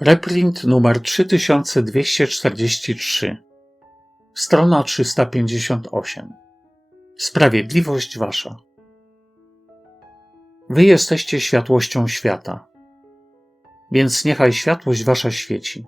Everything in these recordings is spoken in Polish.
Reprint numer 3243. Strona 358. Sprawiedliwość wasza. Wy jesteście światłością świata. Więc niechaj światłość wasza świeci.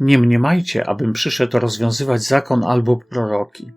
Nie mniemajcie, abym przyszedł rozwiązywać zakon albo proroki.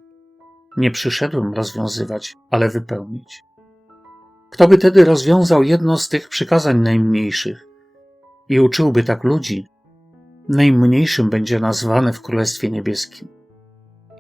Nie przyszedłem rozwiązywać, ale wypełnić. Kto by tedy rozwiązał jedno z tych przykazań najmniejszych i uczyłby tak ludzi, najmniejszym będzie nazwany w Królestwie Niebieskim.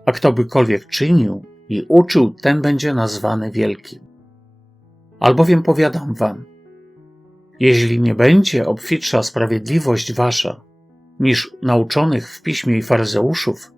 A kto bykolwiek czynił i uczył, ten będzie nazwany wielkim. Albowiem powiadam wam, jeśli nie będzie obfitsza sprawiedliwość wasza niż nauczonych w piśmie i faryzeuszów,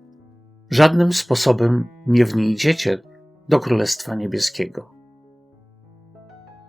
żadnym sposobem nie wnijdziecie do Królestwa Niebieskiego.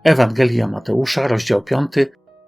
Ewangelia Mateusza, rozdział 5,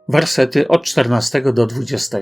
wersety od 14 do 20.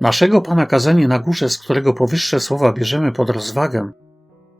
Naszego Pana kazanie na górze, z którego powyższe słowa bierzemy pod rozwagę,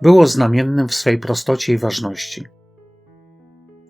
było znamiennym w swej prostocie i ważności.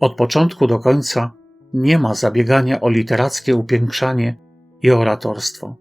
Od początku do końca nie ma zabiegania o literackie upiększanie i oratorstwo.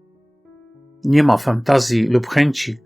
Nie ma fantazji lub chęci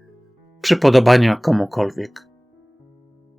przypodobania komukolwiek.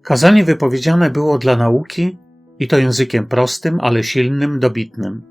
Kazanie wypowiedziane było dla nauki i to językiem prostym, ale silnym, dobitnym.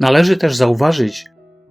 Należy też zauważyć,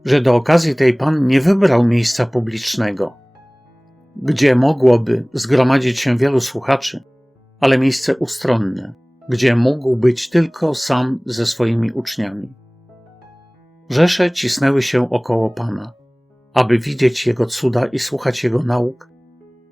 że do okazji tej Pan nie wybrał miejsca publicznego, gdzie mogłoby zgromadzić się wielu słuchaczy, ale miejsce ustronne, gdzie mógł być tylko sam ze swoimi uczniami. Rzesze cisnęły się około Pana, aby widzieć Jego cuda i słuchać Jego nauk,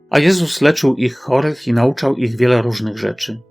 a Jezus leczył ich chorych i nauczał ich wiele różnych rzeczy.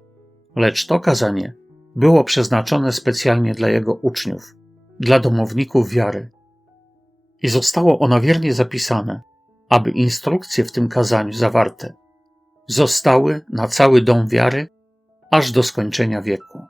Lecz to kazanie było przeznaczone specjalnie dla Jego uczniów, dla domowników wiary. I zostało ono wiernie zapisane, aby instrukcje w tym kazaniu zawarte zostały na cały dom wiary aż do skończenia wieku.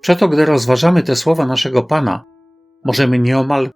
Przeto, gdy rozważamy te słowa naszego Pana, możemy nieomal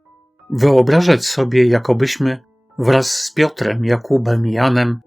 wyobrażać sobie, jakobyśmy wraz z Piotrem, Jakubem, Janem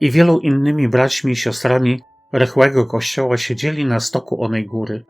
i wielu innymi braćmi i siostrami rechłego kościoła siedzieli na stoku onej góry,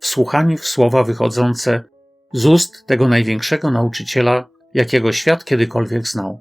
wsłuchani w słowa wychodzące z ust tego największego nauczyciela, jakiego świat kiedykolwiek znał.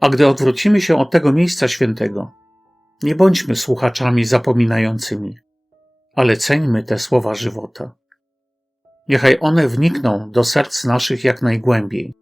A gdy odwrócimy się od tego miejsca świętego, nie bądźmy słuchaczami zapominającymi, ale ceńmy te słowa żywota. Niechaj one wnikną do serc naszych jak najgłębiej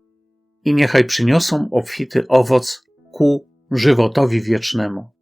i niechaj przyniosą obfity owoc ku żywotowi wiecznemu.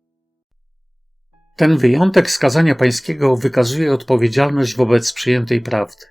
Ten wyjątek skazania pańskiego wykazuje odpowiedzialność wobec przyjętej prawdy.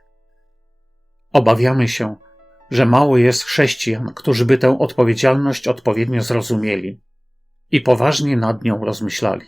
Obawiamy się, że mało jest chrześcijan, którzy by tę odpowiedzialność odpowiednio zrozumieli i poważnie nad nią rozmyślali.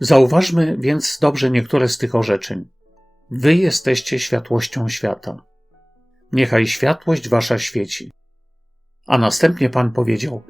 Zauważmy więc dobrze niektóre z tych orzeczeń. Wy jesteście światłością świata. Niechaj światłość wasza świeci. A następnie Pan powiedział: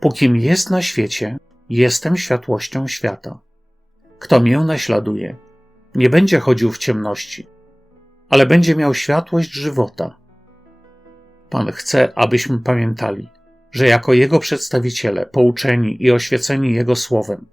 Pókim jest na świecie, jestem światłością świata. Kto mię naśladuje, nie będzie chodził w ciemności, ale będzie miał światłość żywota. Pan chce, abyśmy pamiętali, że jako Jego przedstawiciele, pouczeni i oświeceni Jego słowem,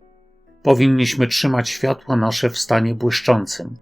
powinniśmy trzymać światło nasze w stanie błyszczącym.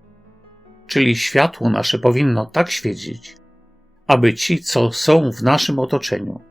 Czyli światło nasze powinno tak świecić, aby ci, co są w naszym otoczeniu,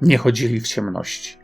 nie chodzili w ciemności.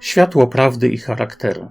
Światło prawdy i charakteru.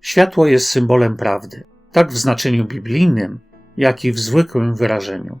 Światło jest symbolem prawdy, tak w znaczeniu biblijnym, jak i w zwykłym wyrażeniu.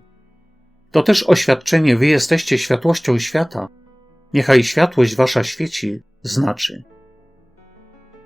To też oświadczenie: Wy jesteście światłością świata, niechaj światłość wasza świeci, znaczy: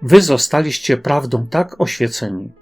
Wy zostaliście prawdą tak oświeceni,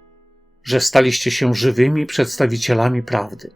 że staliście się żywymi przedstawicielami prawdy.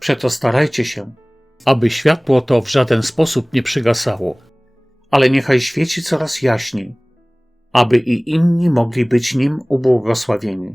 Przeto starajcie się, aby światło to w żaden sposób nie przygasało, ale niechaj świeci coraz jaśniej, aby i inni mogli być nim ubłogosławieni.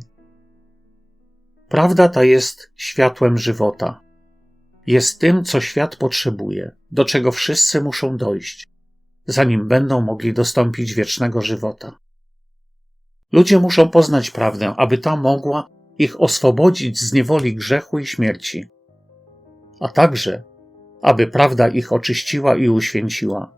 Prawda ta jest światłem żywota. Jest tym, co świat potrzebuje, do czego wszyscy muszą dojść, zanim będą mogli dostąpić wiecznego żywota. Ludzie muszą poznać prawdę, aby ta mogła ich oswobodzić z niewoli grzechu i śmierci, a także aby prawda ich oczyściła i uświęciła.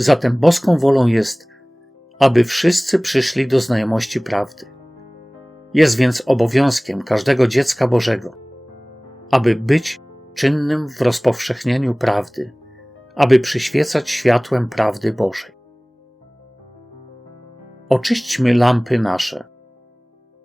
Zatem boską wolą jest, aby wszyscy przyszli do znajomości prawdy. Jest więc obowiązkiem każdego dziecka Bożego, aby być czynnym w rozpowszechnianiu prawdy, aby przyświecać światłem prawdy Bożej. Oczyśćmy lampy nasze.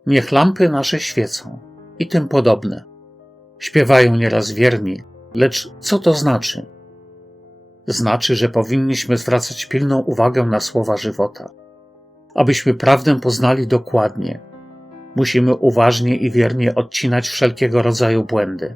Niech lampy nasze świecą i tym podobne. Śpiewają nieraz wierni, lecz co to znaczy? Znaczy, że powinniśmy zwracać pilną uwagę na słowa żywota. Abyśmy prawdę poznali dokładnie, musimy uważnie i wiernie odcinać wszelkiego rodzaju błędy.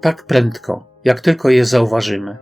Tak prędko, jak tylko je zauważymy.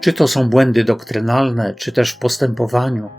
Czy to są błędy doktrynalne, czy też w postępowaniu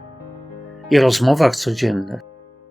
i rozmowach codziennych,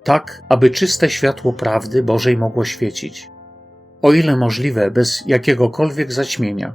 tak aby czyste światło prawdy Bożej mogło świecić, o ile możliwe bez jakiegokolwiek zaćmienia,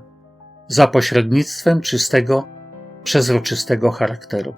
za pośrednictwem czystego, przezroczystego charakteru.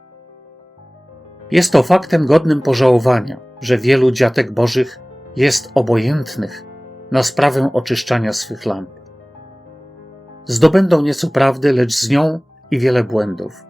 Jest to faktem godnym pożałowania, że wielu dziatek Bożych jest obojętnych na sprawę oczyszczania swych lamp. Zdobędą nieco prawdy, lecz z nią i wiele błędów.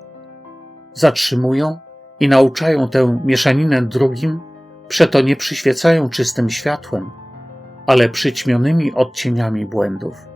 Zatrzymują i nauczają tę mieszaninę drugim, przeto nie przyświecają czystym światłem, ale przyćmionymi odcieniami błędów.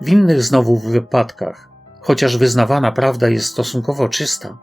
W innych znowu wypadkach, chociaż wyznawana prawda jest stosunkowo czysta,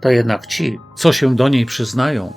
to jednak ci, co się do niej przyznają,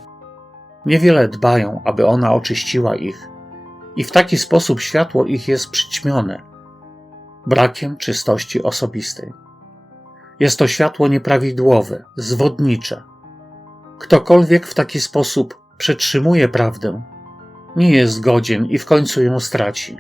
niewiele dbają, aby ona oczyściła ich, i w taki sposób światło ich jest przyćmione, brakiem czystości osobistej. Jest to światło nieprawidłowe, zwodnicze. Ktokolwiek w taki sposób przetrzymuje prawdę, nie jest godzien i w końcu ją straci.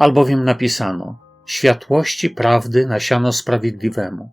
Albowiem napisano: Światłości prawdy nasiano sprawiedliwemu.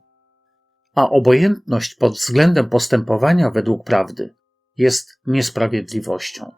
A obojętność pod względem postępowania według prawdy jest niesprawiedliwością.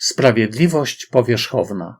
Sprawiedliwość powierzchowna.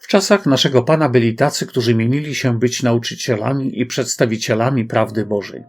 W czasach naszego Pana byli tacy, którzy mienili się być nauczycielami i przedstawicielami prawdy Bożej.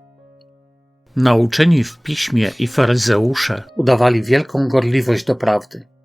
Nauczeni w piśmie i faryzeusze udawali wielką gorliwość do prawdy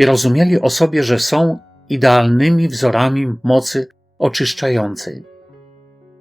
i rozumieli o sobie, że są idealnymi wzorami mocy oczyszczającej,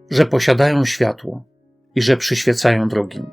że posiadają światło i że przyświecają drugim.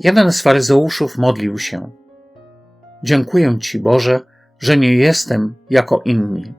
Jeden z faryzeuszów modlił się: Dziękuję Ci, Boże, że nie jestem jako inni.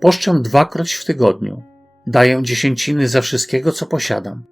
Poszczę dwakroć w tygodniu, daję dziesięciny za wszystkiego, co posiadam.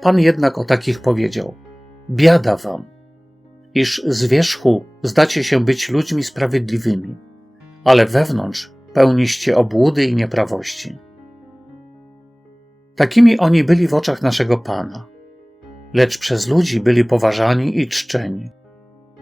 Pan jednak o takich powiedział: Biada wam, iż z wierzchu zdacie się być ludźmi sprawiedliwymi, ale wewnątrz pełniście obłudy i nieprawości. Takimi oni byli w oczach naszego Pana, lecz przez ludzi byli poważani i czczeni.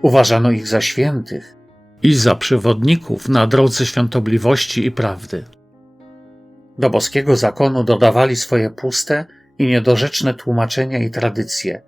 Uważano ich za świętych i za przewodników na drodze świątobliwości i prawdy. Do boskiego zakonu dodawali swoje puste i niedorzeczne tłumaczenia i tradycje,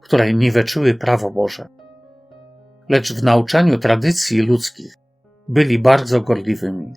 które niweczyły prawo Boże. Lecz w nauczaniu tradycji ludzkich byli bardzo gorliwymi.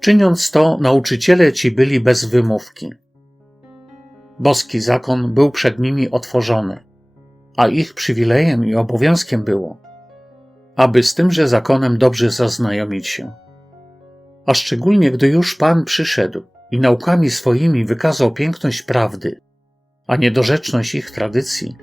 Czyniąc to, nauczyciele ci byli bez wymówki. Boski zakon był przed nimi otworzony, a ich przywilejem i obowiązkiem było, aby z tymże zakonem dobrze zaznajomić się. A szczególnie gdy już Pan przyszedł i naukami swoimi wykazał piękność prawdy, a niedorzeczność ich tradycji,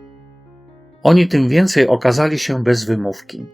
oni tym więcej okazali się bez wymówki.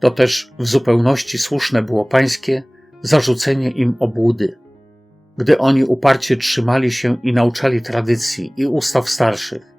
To też w zupełności słuszne było pańskie zarzucenie im obłudy, gdy oni uparcie trzymali się i nauczali tradycji i ustaw starszych,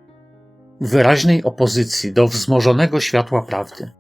w wyraźnej opozycji do wzmożonego światła prawdy,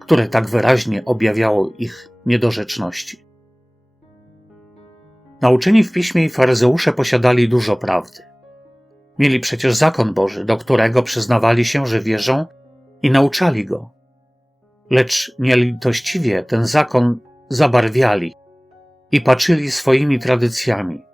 które tak wyraźnie objawiało ich niedorzeczności. Nauczeni w piśmie i faryzeusze posiadali dużo prawdy. Mieli przecież zakon Boży, do którego przyznawali się, że wierzą i nauczali go. Lecz nielitościwie ten zakon zabarwiali i patrzyli swoimi tradycjami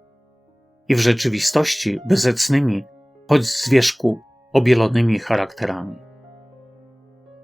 i w rzeczywistości bezecnymi, choć z wierzchu obielonymi charakterami.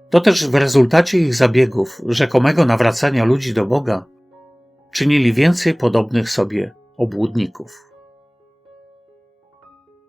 To też w rezultacie ich zabiegów, rzekomego nawracania ludzi do Boga, czynili więcej podobnych sobie obłudników.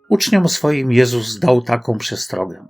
Uczniom swoim Jezus dał taką przestrogę.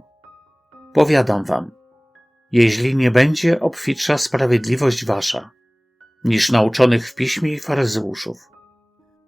Powiadam wam, jeśli nie będzie obfitsza sprawiedliwość wasza, niż nauczonych w piśmie i faryzeuszów,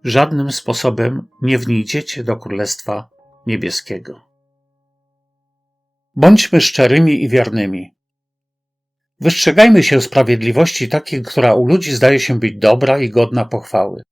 żadnym sposobem nie wnijdziecie do Królestwa Niebieskiego. Bądźmy szczerymi i wiernymi. Wystrzegajmy się sprawiedliwości takiej, która u ludzi zdaje się być dobra i godna pochwały.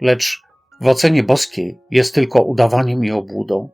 Lecz w ocenie boskiej jest tylko udawaniem i obłudą.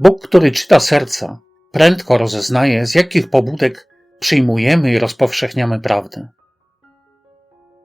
Bóg, który czyta serca, prędko rozeznaje, z jakich pobudek przyjmujemy i rozpowszechniamy prawdę.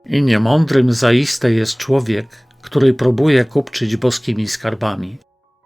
I niemądrym zaiste jest człowiek, który próbuje kupczyć boskimi skarbami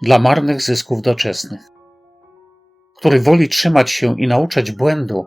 dla marnych zysków doczesnych, który woli trzymać się i nauczać błędu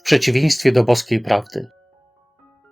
w przeciwieństwie do boskiej prawdy,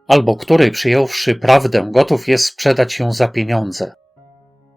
albo który, przyjąwszy prawdę, gotów jest sprzedać ją za pieniądze,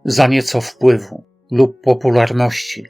za nieco wpływu lub popularności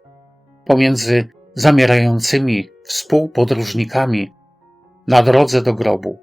pomiędzy zamierającymi współpodróżnikami na drodze do grobu,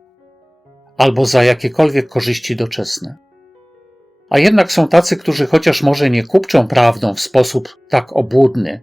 albo za jakiekolwiek korzyści doczesne. A jednak są tacy, którzy chociaż może nie kupczą prawdą w sposób tak obłudny,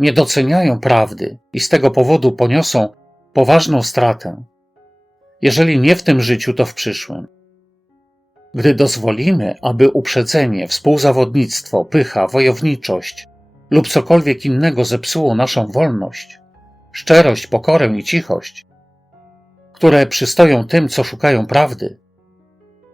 nie doceniają prawdy i z tego powodu poniosą poważną stratę, jeżeli nie w tym życiu, to w przyszłym. Gdy dozwolimy, aby uprzedzenie, współzawodnictwo, pycha, wojowniczość lub cokolwiek innego zepsuło naszą wolność, szczerość, pokorę i cichość, które przystoją tym, co szukają prawdy,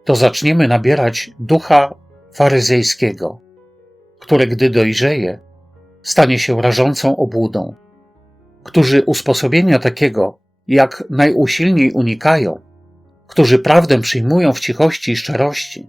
to zaczniemy nabierać ducha faryzejskiego, który, gdy dojrzeje, stanie się rażącą obłudą, którzy usposobienia takiego jak najusilniej unikają, którzy prawdę przyjmują w cichości i szczerości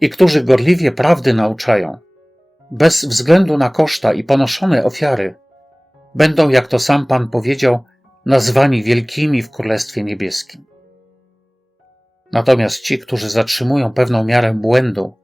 i którzy gorliwie prawdy nauczają, bez względu na koszta i ponoszone ofiary, będą, jak to sam Pan powiedział, nazwani wielkimi w Królestwie Niebieskim. Natomiast ci, którzy zatrzymują pewną miarę błędu,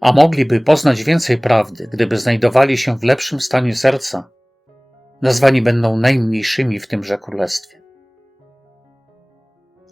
a mogliby poznać więcej prawdy, gdyby znajdowali się w lepszym stanie serca, nazwani będą najmniejszymi w tymże królestwie.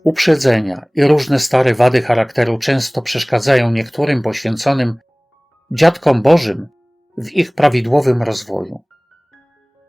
Uprzedzenia i różne stare wady charakteru często przeszkadzają niektórym poświęconym dziadkom Bożym w ich prawidłowym rozwoju.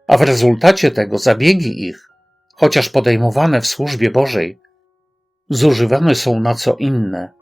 A w rezultacie tego zabiegi ich, chociaż podejmowane w służbie Bożej, zużywane są na co inne,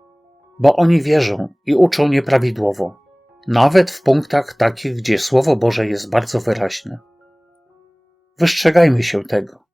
bo oni wierzą i uczą nieprawidłowo, nawet w punktach takich, gdzie Słowo Boże jest bardzo wyraźne. Wystrzegajmy się tego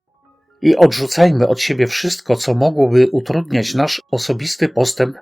i odrzucajmy od siebie wszystko, co mogłoby utrudniać nasz osobisty postęp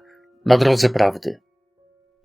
na drodze prawdy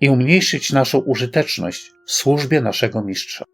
i umniejszyć naszą użyteczność w służbie naszego mistrza.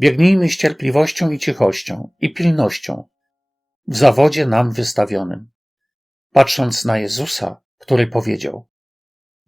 Biegnijmy z cierpliwością i cichością i pilnością w zawodzie nam wystawionym, patrząc na Jezusa, który powiedział: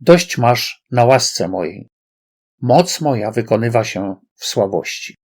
Dość masz na łasce mojej, moc moja wykonywa się w słabości.